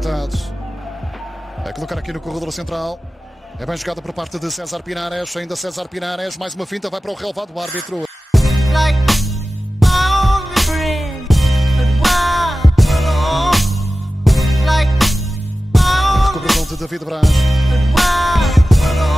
tentado a colocar aqui no corredor central. É bem jogada por parte de César Pinares. Ainda César Pinares. Mais uma finta. Vai para o relevado. O árbitro. Recuperação de David Braz.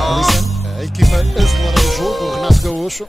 Alisson. A equipa acelera o jogo. Renato Gaúcho.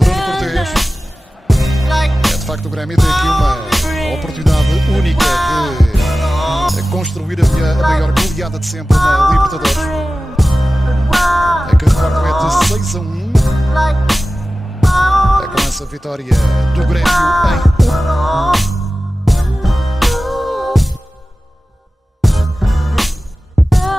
Bruno Cortês. Like É de facto o Grêmio tem aqui uma oportunidade única de construir a, minha, a maior goleada de sempre na Libertadores. É é a que de é de 6 a 1. É com essa vitória do Grêmio em 1.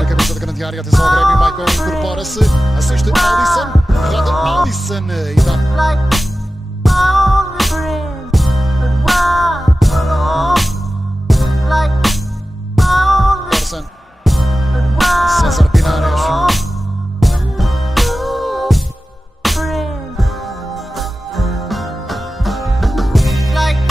Aparecer a cabeça da grande área. Atenção ao Grêmio. Maicon incorpora-se. Assiste Alisson. Roda Alisson. E dá like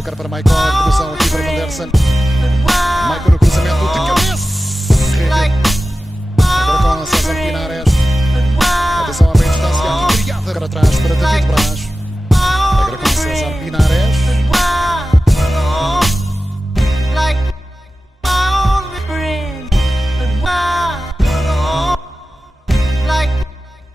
A passar a colocar para Maicon. A redução aqui para Vanderson. But why? Maicon no cruzamento de cabeça. Like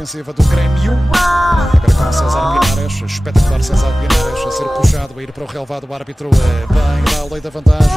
ofensiva do Grêmio. Agora com César Guinares, espetacular César Guinares a ser puxado, a ir para o relevado. O árbitro é bem da lei da vantagem.